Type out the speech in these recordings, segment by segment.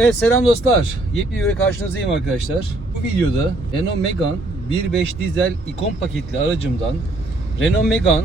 Evet selam dostlar. Yepyeni bir karşınızdayım arkadaşlar. Bu videoda Renault Megane 1.5 dizel ikon paketli aracımdan Renault Megane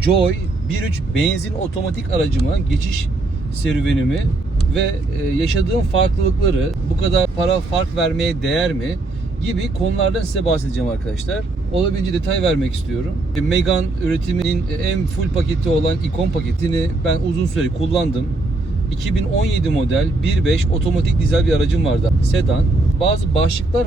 Joy 1.3 benzin otomatik aracıma geçiş serüvenimi ve e, yaşadığım farklılıkları bu kadar para fark vermeye değer mi gibi konulardan size bahsedeceğim arkadaşlar. Olabildiğince detay vermek istiyorum. Megane üretiminin en full paketi olan ikon paketini ben uzun süre kullandım. 2017 model 1.5 otomatik dizel bir aracım vardı. Sedan. Bazı başlıklar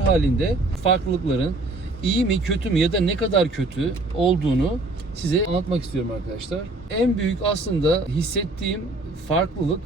halinde farklılıkların iyi mi kötü mü ya da ne kadar kötü olduğunu size anlatmak istiyorum arkadaşlar. En büyük aslında hissettiğim farklılık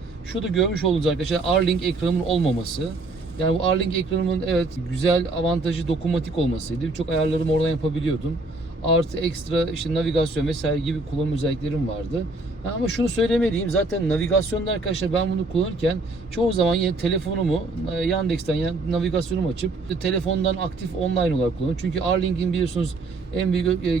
şurada görmüş olduğunuz arkadaşlar Arlink ekranımın olmaması. Yani bu Arlink ekranımın evet güzel avantajı dokunmatik olmasıydı. Birçok ayarlarımı oradan yapabiliyordum. Artı ekstra işte navigasyon vesaire gibi kullanım özelliklerim vardı. Ama şunu söylemeliyim. Zaten navigasyonda arkadaşlar ben bunu kullanırken çoğu zaman yine telefonumu e, Yandex'ten yani navigasyonumu açıp telefondan aktif online olarak kullanıyorum. Çünkü Arlink'in biliyorsunuz en büyük e,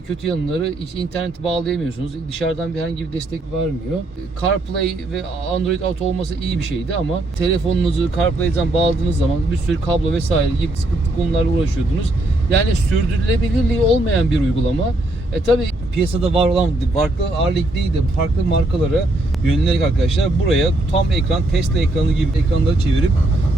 kötü yanları hiç internet bağlayamıyorsunuz. Dışarıdan bir herhangi bir destek vermiyor. CarPlay ve Android Auto olması iyi bir şeydi ama telefonunuzu CarPlay'den bağladığınız zaman bir sürü kablo vesaire gibi sıkıntı konularla uğraşıyordunuz. Yani sürdürülebilirliği olmayan bir uygulama. E tabi piyasada var olan farklı Arlink değil de farklı markalara yönelerek arkadaşlar buraya tam ekran Tesla ekranı gibi ekranları çevirip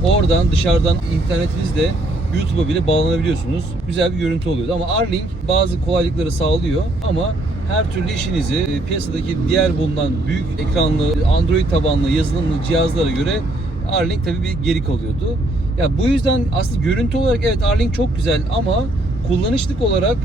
oradan dışarıdan internetinizle YouTube'a bile bağlanabiliyorsunuz. Güzel bir görüntü oluyordu ama Arlink bazı kolaylıkları sağlıyor ama her türlü işinizi e, piyasadaki diğer bulunan büyük ekranlı Android tabanlı yazılımlı cihazlara göre Arlink tabii bir geri kalıyordu. Ya bu yüzden aslında görüntü olarak evet Arlink çok güzel ama kullanışlık olarak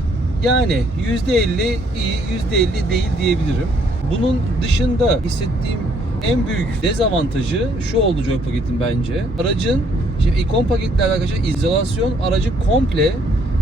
yani %50 iyi, %50 değil diyebilirim. Bunun dışında hissettiğim en büyük dezavantajı şu oldu Joy paketin bence. Aracın şimdi ikon paketlerle arkadaşlar izolasyon aracı komple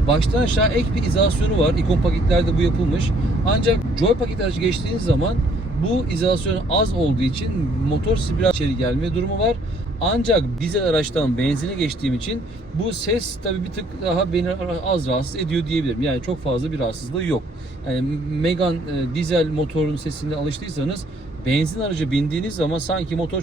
baştan aşağı ek bir izolasyonu var. İkon paketlerde bu yapılmış. Ancak Joy paket aracı geçtiğiniz zaman bu izolasyon az olduğu için motor biraz içeri gelme durumu var. Ancak dizel araçtan benzine geçtiğim için bu ses tabii bir tık daha beni az rahatsız ediyor diyebilirim. Yani çok fazla bir rahatsızlığı yok. Yani Megane e, dizel motorun sesine alıştıysanız benzin aracı bindiğiniz zaman sanki motor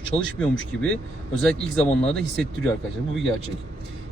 çalışmıyormuş gibi özellikle ilk zamanlarda hissettiriyor arkadaşlar. Bu bir gerçek.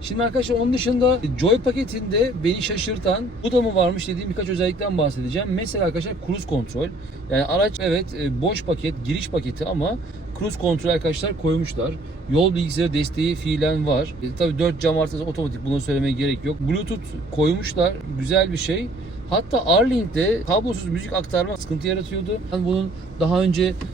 Şimdi arkadaşlar onun dışında Joy paketinde beni şaşırtan bu da mı varmış dediğim birkaç özellikten bahsedeceğim. Mesela arkadaşlar cruise kontrol. Yani araç evet e, boş paket, giriş paketi ama cruise kontrol arkadaşlar koymuşlar. Yol bilgisayarı desteği fiilen var. E, tabii 4 cam artısı otomatik bunu söylemeye gerek yok. Bluetooth koymuşlar. Güzel bir şey. Hatta Arlink'te kablosuz müzik aktarma sıkıntı yaratıyordu. Ben bunun daha önce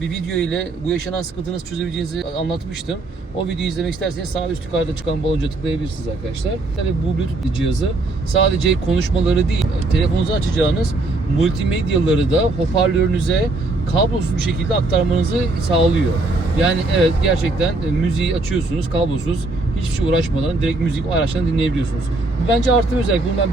bir video ile bu yaşanan sıkıntıyı nasıl çözebileceğinizi anlatmıştım. O videoyu izlemek isterseniz sağ üst yukarıda çıkan balonca tıklayabilirsiniz arkadaşlar. Tabii bu Bluetooth cihazı sadece konuşmaları değil, telefonunuza açacağınız multimedyaları da hoparlörünüze kablosuz bir şekilde aktarmanızı sağlıyor. Yani evet gerçekten e, müziği açıyorsunuz kablosuz hiçbir şey uğraşmadan direkt müzik o araçtan dinleyebiliyorsunuz. Bu bence artı özellik. Bunu ben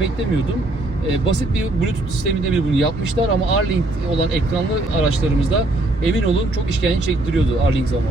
beklemiyordum. E, basit bir Bluetooth sisteminde bir bunu yapmışlar ama Arlink olan ekranlı araçlarımızda emin olun çok işkence çektiriyordu Arlink zamanı.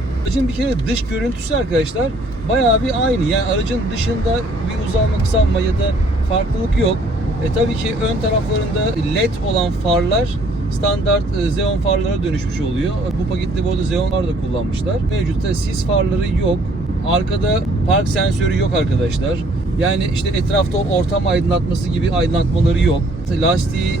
Aracın bir kere dış görüntüsü arkadaşlar bayağı bir aynı. Yani aracın dışında bir uzanma kısalma ya da farklılık yok. E, tabii ki ön taraflarında led olan farlar standart e, Xeon farlara dönüşmüş oluyor. E, Bu pakette bu arada Xeon far da kullanmışlar. Mevcutta sis farları yok. Arkada park sensörü yok arkadaşlar. Yani işte etrafta ortam aydınlatması gibi aydınlatmaları yok. Lastiği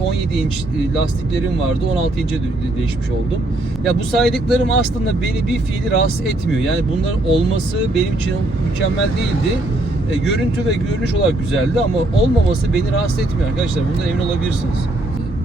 17 inç e, lastiklerim vardı. 16 inçe de- değişmiş oldum. Ya bu saydıklarım aslında beni bir fiili rahatsız etmiyor. Yani bunların olması benim için mükemmel değildi. E, görüntü ve görünüş olarak güzeldi ama olmaması beni rahatsız etmiyor arkadaşlar. Bundan emin olabilirsiniz.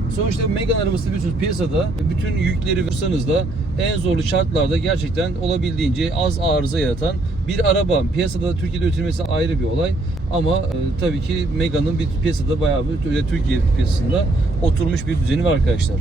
Sonuçta Megane arabası biliyorsunuz piyasada bütün yükleri vursanız da en zorlu şartlarda gerçekten olabildiğince az arıza yaratan bir araba. Piyasada da Türkiye'de üretilmesi ayrı bir olay ama e, tabii ki Megane'ın bir piyasada bayağı bir Türkiye piyasasında oturmuş bir düzeni var arkadaşlar.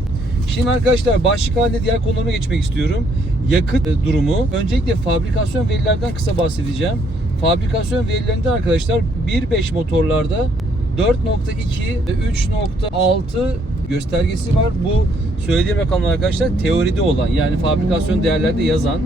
Şimdi arkadaşlar başlık halinde diğer konularıma geçmek istiyorum. Yakıt e, durumu. Öncelikle fabrikasyon verilerden kısa bahsedeceğim. Fabrikasyon verilerinde arkadaşlar 1.5 motorlarda 4.2 ve 3.6 göstergesi var. Bu söylediğim rakamlar arkadaşlar teoride olan yani fabrikasyon değerlerde yazan.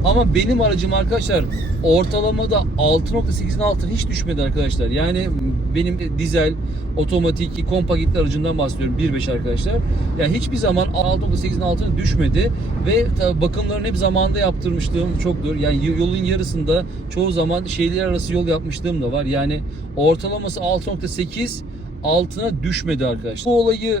Ama benim aracım arkadaşlar ortalamada 6.8'in altına hiç düşmedi arkadaşlar. Yani benim dizel, otomatik, kompakitli aracından bahsediyorum 1.5 arkadaşlar. Yani hiçbir zaman 6.8'in altına düşmedi ve bakımlarını hep zamanında yaptırmışlığım çoktur. Yani yolun yarısında çoğu zaman şehirler arası yol yapmışlığım da var. Yani ortalaması 6.8 altına düşmedi arkadaşlar. Bu olayı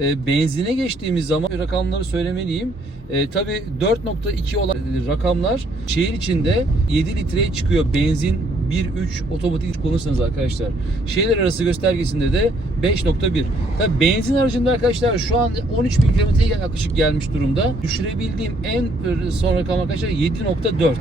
e, benzine geçtiğimiz zaman rakamları söylemeliyim. E, Tabi 4.2 olan rakamlar şehir içinde 7 litreye çıkıyor benzin 1.3 otomatik kullanırsanız arkadaşlar. Şehirler arası göstergesinde de 5.1. Tabi benzin aracında arkadaşlar şu an 13 bin kilometreye yaklaşık gelmiş durumda. Düşürebildiğim en son rakam arkadaşlar 7.4.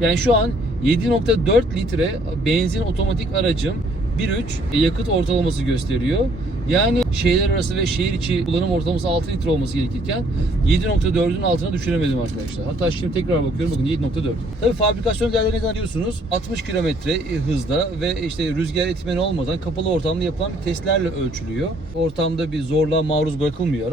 Yani şu an 7.4 litre benzin otomatik aracım 1.3 yakıt ortalaması gösteriyor. Yani şehirler arası ve şehir içi kullanım ortalaması 6 litre olması gerekirken 7.4'ün altına düşüremedim arkadaşlar. Hatta şimdi tekrar bakıyorum bakın 7.4. Tabii fabrikasyon değerleri ne diyorsunuz? 60 kilometre hızda ve işte rüzgar etmeni olmadan kapalı ortamda yapılan bir testlerle ölçülüyor. Ortamda bir zorluğa maruz bırakılmıyor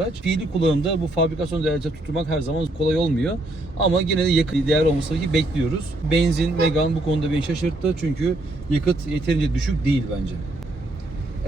araç. Fiili kullanımda bu fabrikasyon değerleri tutturmak her zaman kolay olmuyor. Ama yine de yakıt değer olması ki bekliyoruz. Benzin, Megan bu konuda beni şaşırttı çünkü yakıt yeterince düşük değil bence.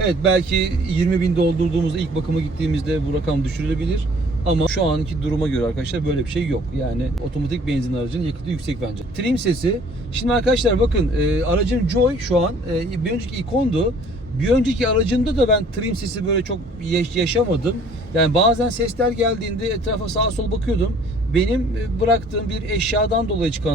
Evet belki 20 bin doldurduğumuzda ilk bakıma gittiğimizde bu rakam düşürülebilir. Ama şu anki duruma göre arkadaşlar böyle bir şey yok. Yani otomatik benzin aracının yakıtı yüksek bence. Trim sesi. Şimdi arkadaşlar bakın e, aracım Joy şu an e, bir önceki ikondu. Bir önceki aracımda da ben trim sesi böyle çok yaş- yaşamadım. Yani bazen sesler geldiğinde etrafa sağa sola bakıyordum. Benim e, bıraktığım bir eşyadan dolayı çıkan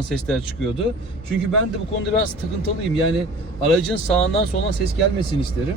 sesler çıkıyordu. Çünkü ben de bu konuda biraz takıntılıyım. Yani aracın sağından solundan ses gelmesini isterim.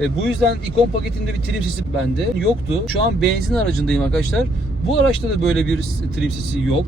E, bu yüzden ikon paketinde bir trim sesi bende yoktu. Şu an benzin aracındayım arkadaşlar. Bu araçta da böyle bir trim sesi yok.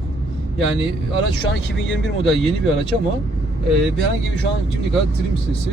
Yani araç şu an 2021 model yeni bir araç ama e, bir herhangi bir şu an şimdiye kadar trim sesi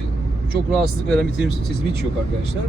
çok rahatsızlık veren bir trim sesi hiç yok arkadaşlar.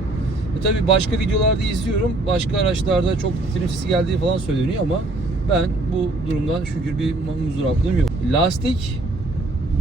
E, tabii başka videolarda izliyorum. Başka araçlarda çok trim sesi geldiği falan söyleniyor ama ben bu durumdan şükür bir muzduraplığım yok. Lastik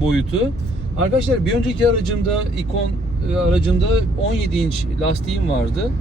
boyutu. Arkadaşlar bir önceki aracımda ikon e, aracımda 17 inç lastiğim vardı.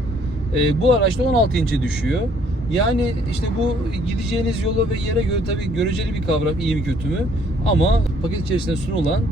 E, bu araçta 16 inçe düşüyor. Yani işte bu gideceğiniz yola ve yere göre tabii göreceli bir kavram iyi mi kötü mü ama paket içerisinde sunulan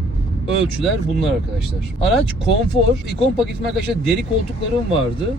ölçüler bunlar arkadaşlar. Araç konfor. İkon paketim arkadaşlar deri koltuklarım vardı.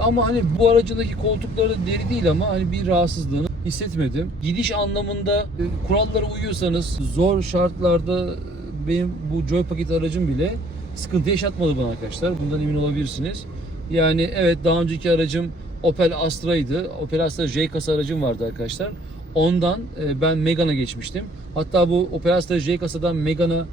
Ama hani bu aracındaki koltukları deri değil ama hani bir rahatsızlığını hissetmedim. Gidiş anlamında e, kurallara uyuyorsanız zor şartlarda e, benim bu Joy paket aracım bile sıkıntı yaşatmadı bana arkadaşlar. Bundan emin olabilirsiniz. Yani evet daha önceki aracım Opel Astra'ydı. Opel Astra J kasa aracım vardı arkadaşlar. Ondan e, ben Megane'a geçmiştim. Hatta bu Opel Astra J kasadan Megane'a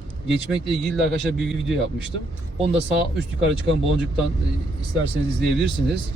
geçmekle ilgili de arkadaşlar bir video yapmıştım. Onu da sağ üst yukarı çıkan baloncuktan e, isterseniz izleyebilirsiniz.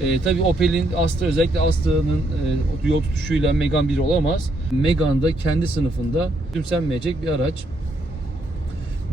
E, tabii Opel'in Astra özellikle Astra'nın e, yol tutuşuyla Megane bir olamaz. Megane da kendi sınıfında tümsenmeyecek bir araç.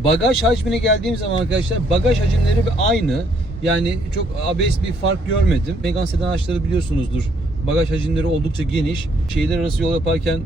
Bagaj hacmine geldiğim zaman arkadaşlar bagaj hacimleri aynı. Yani çok abes bir fark görmedim. Megane sedan araçları biliyorsunuzdur. Bagaj hacimleri oldukça geniş. Şehirler arası yol yaparken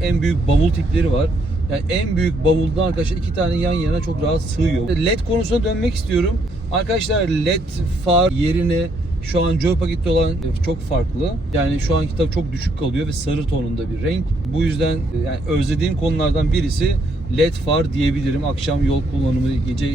e, en büyük bavul tipleri var. Yani en büyük bavulda arkadaşlar iki tane yan yana çok rahat sığıyor. LED konusuna dönmek istiyorum. Arkadaşlar LED far yerine şu an Joy pakette olan çok farklı. Yani şu anki tabii çok düşük kalıyor ve sarı tonunda bir renk. Bu yüzden yani özlediğim konulardan birisi LED far diyebilirim. Akşam yol kullanımı, gece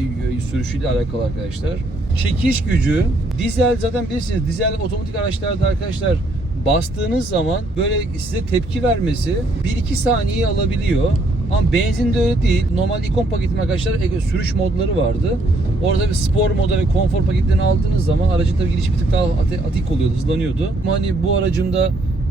sürüşüyle alakalı arkadaşlar. Çekiş gücü, dizel zaten bilirsiniz dizel otomatik araçlarda arkadaşlar bastığınız zaman böyle size tepki vermesi 1-2 saniye alabiliyor. Ama benzinde öyle değil. Normal ikon paketim arkadaşlar e, sürüş modları vardı. Orada bir spor moda ve konfor paketlerini aldığınız zaman aracın tabii gidiş bir tık daha ati- atik oluyordu, hızlanıyordu. Ama hani bu aracımda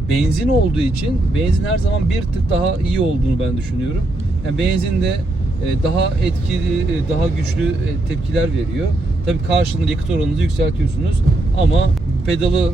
benzin olduğu için benzin her zaman bir tık daha iyi olduğunu ben düşünüyorum. Yani benzinde e, daha etkili, e, daha güçlü e, tepkiler veriyor. Tabii karşılığında yakıt oranınızı yükseltiyorsunuz. Ama pedalı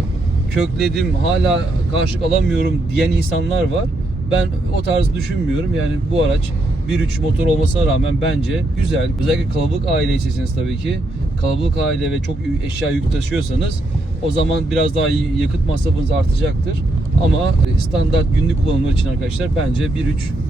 kökledim, hala karşılık alamıyorum diyen insanlar var. Ben o tarz düşünmüyorum. Yani bu araç 1.3 motor olmasına rağmen bence güzel. Özellikle kalabalık aileyseniz tabii ki. Kalabalık aile ve çok eşya yük taşıyorsanız o zaman biraz daha yakıt masrafınız artacaktır. Ama standart günlük kullanımlar için arkadaşlar bence 1.3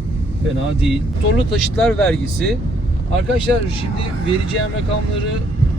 fena değil. Motorlu taşıtlar vergisi. Arkadaşlar şimdi vereceğim rakamları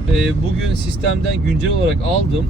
e, bugün sistemden güncel olarak aldım.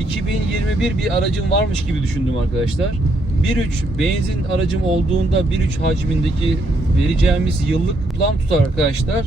2021 bir aracım varmış gibi düşündüm arkadaşlar. 1.3 benzin aracım olduğunda 1.3 hacmindeki vereceğimiz yıllık toplam tutar arkadaşlar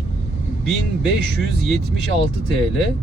1576 TL.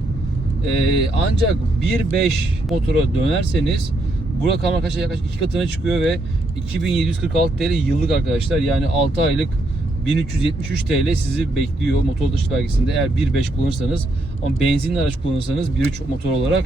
Ee, ancak 1.5 motora dönerseniz bu rakam arkadaşlar yaklaşık iki katına çıkıyor ve 2746 TL yıllık arkadaşlar. Yani 6 aylık 1373 TL sizi bekliyor motor taşıt vergisinde eğer 1.5 kullanırsanız ama benzinli araç kullanırsanız 1.3 motor olarak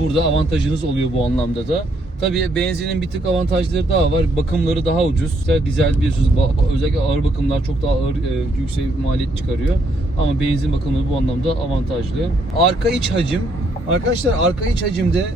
burada avantajınız oluyor bu anlamda da. Tabii benzinin bir tık avantajları daha var. Bakımları daha ucuz. İşte dizel biliyorsunuz özellikle ağır bakımlar çok daha ağır e, yüksek maliyet çıkarıyor. Ama benzin bakımları bu anlamda avantajlı. Arka iç hacim. Arkadaşlar arka iç hacimde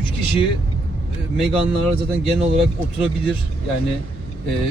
3 kişi e, Megane'lar zaten genel olarak oturabilir. Yani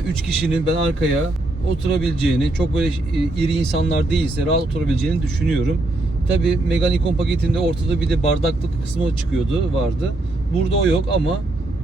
3 kişinin ben arkaya oturabileceğini, çok böyle e, iri insanlar değilse rahat oturabileceğini düşünüyorum. Tabi Megane Icon paketinde ortada bir de bardaklık kısmı çıkıyordu, vardı. Burada o yok ama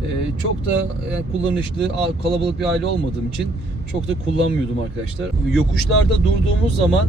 e, çok da yani kullanışlı, kalabalık bir aile olmadığım için çok da kullanmıyordum arkadaşlar. Yokuşlarda durduğumuz zaman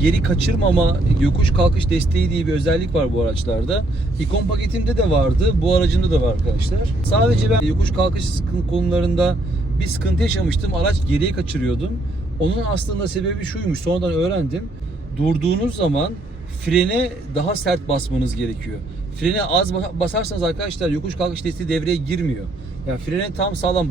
geri kaçırmama, yokuş kalkış desteği diye bir özellik var bu araçlarda. Icon paketimde de vardı, bu aracında da var arkadaşlar. Sadece ben yokuş kalkış konularında bir sıkıntı yaşamıştım. Araç geriye kaçırıyordum. Onun aslında sebebi şuymuş. Sonradan öğrendim. Durduğunuz zaman frene daha sert basmanız gerekiyor. Frene az ba- basarsanız arkadaşlar yokuş kalkış desteği devreye girmiyor. Yani frene tam sağlam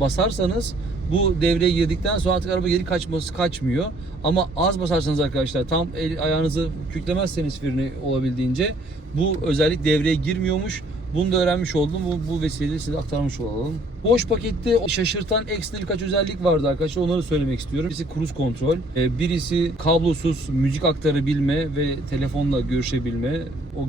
basarsanız bu devreye girdikten sonra artık araba geri kaçması kaçmıyor. Ama az basarsanız arkadaşlar tam el, ayağınızı küklemezseniz freni olabildiğince bu özellik devreye girmiyormuş. Bunu da öğrenmiş oldum. Bu, bu vesileyle size aktarmış olalım. Boş pakette şaşırtan ekstra birkaç özellik vardı arkadaşlar. Onları söylemek istiyorum. Birisi cruise kontrol. Ee, Birisi kablosuz müzik aktarabilme ve telefonla görüşebilme. O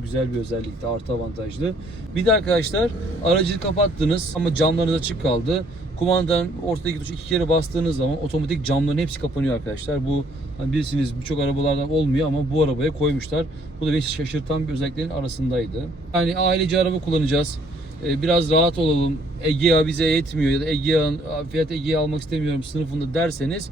güzel bir özellikti. Artı avantajlı. Bir de arkadaşlar aracı kapattınız ama camlarınız açık kaldı. Kumandanın ortadaki tuşu iki kere bastığınız zaman otomatik camların hepsi kapanıyor arkadaşlar. Bu hani bilirsiniz birçok arabalardan olmuyor ama bu arabaya koymuşlar. Bu da beni şaşırtan bir özelliklerin arasındaydı. Yani ailece araba kullanacağız. Ee, Biraz rahat olalım. Egea bize yetmiyor ya da Egea'nın fiyat Egea almak istemiyorum sınıfında derseniz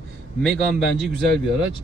Megane bence güzel bir araç.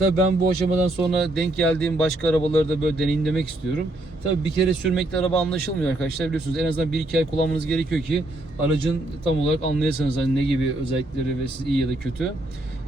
Tabii ben bu aşamadan sonra denk geldiğim başka arabaları da böyle deneyimlemek istiyorum. Tabii bir kere sürmekle araba anlaşılmıyor arkadaşlar biliyorsunuz. En azından bir iki ay kullanmanız gerekiyor ki aracın tam olarak anlayasınız hani ne gibi özellikleri ve siz iyi ya da kötü.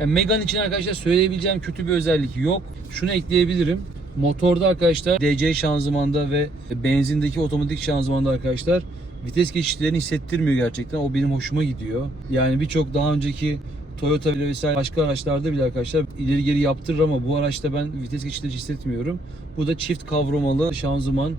Yani Megane için arkadaşlar söyleyebileceğim kötü bir özellik yok. Şunu ekleyebilirim. Motorda arkadaşlar DC şanzımanda ve benzindeki otomatik şanzımanda arkadaşlar vites geçişlerini hissettirmiyor gerçekten. O benim hoşuma gidiyor. Yani birçok daha önceki Toyota bile vesaire başka araçlarda bile arkadaşlar ileri geri yaptırır ama bu araçta ben vites geçişleri hissetmiyorum. Bu da çift kavramalı şanzıman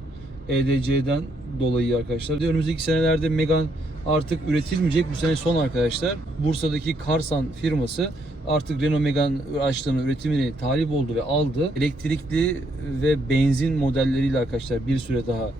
EDC'den dolayı arkadaşlar. Önümüzdeki senelerde Megane artık üretilmeyecek. Bu sene son arkadaşlar. Bursa'daki Karsan firması artık Renault Megane araçlarının üretimini talip oldu ve aldı. Elektrikli ve benzin modelleriyle arkadaşlar bir süre daha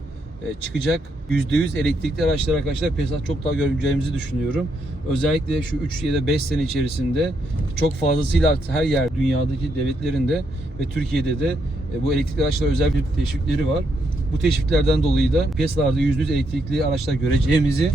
çıkacak. %100 elektrikli araçlar arkadaşlar piyasada çok daha göreceğimizi düşünüyorum. Özellikle şu 3 ya da 5 sene içerisinde çok fazlasıyla her yer dünyadaki devletlerinde ve Türkiye'de de e, bu elektrikli araçlara özel bir teşvikleri var. Bu teşviklerden dolayı da piyasalarda %100 elektrikli araçlar göreceğimizi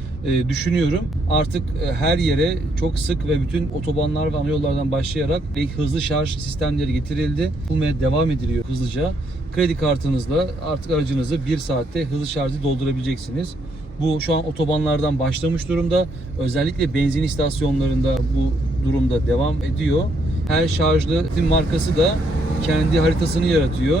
e, düşünüyorum. Artık e, her yere çok sık ve bütün otobanlar ve ana yollardan başlayarak ve hızlı şarj sistemleri getirildi. Bulmaya devam ediliyor hızlıca. Kredi kartınızla artık aracınızı bir saatte hızlı şarjı doldurabileceksiniz. Bu şu an otobanlardan başlamış durumda. Özellikle benzin istasyonlarında bu durumda devam ediyor. Her şarjlı markası da kendi haritasını yaratıyor.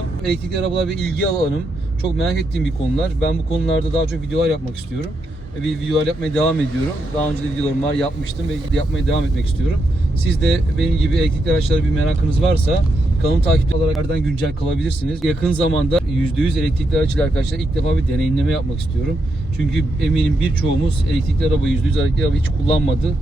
Elektrikli arabalar bir ilgi alanım. Çok merak ettiğim bir konular. Ben bu konularda daha çok videolar yapmak istiyorum. Bir videolar yapmaya devam ediyorum. Daha önce de videolarım var, yapmıştım ve yapmaya devam etmek istiyorum. Siz de benim gibi elektrikli araçlara bir merakınız varsa kanalımı takip olarak nereden güncel kalabilirsiniz. Yakın zamanda %100 elektrikli araç ile arkadaşlar ilk defa bir deneyimleme yapmak istiyorum. Çünkü eminim birçoğumuz elektrikli araba %100 elektrikli araba hiç kullanmadı.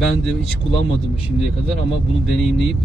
Ben de hiç kullanmadım şimdiye kadar ama bunu deneyimleyip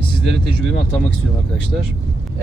sizlere tecrübemi aktarmak istiyorum arkadaşlar.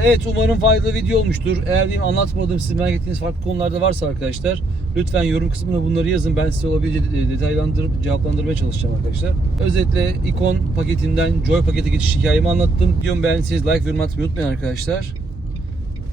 Evet umarım faydalı video olmuştur. Eğer benim anlatmadığım siz merak ettiğiniz farklı konularda varsa arkadaşlar lütfen yorum kısmına bunları yazın. Ben size olabildiğince detaylandırıp cevaplandırmaya çalışacağım arkadaşlar. Özetle ikon paketinden Joy pakete geçiş hikayemi anlattım. Videomu beğendiyseniz like ve atmayı unutmayın arkadaşlar.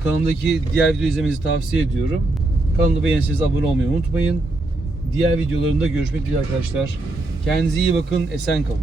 Kanalımdaki diğer video izlemenizi tavsiye ediyorum. Kanalımda beğenirseniz abone olmayı unutmayın. Diğer videolarımda görüşmek üzere arkadaşlar. Kendinize iyi bakın. Esen kalın.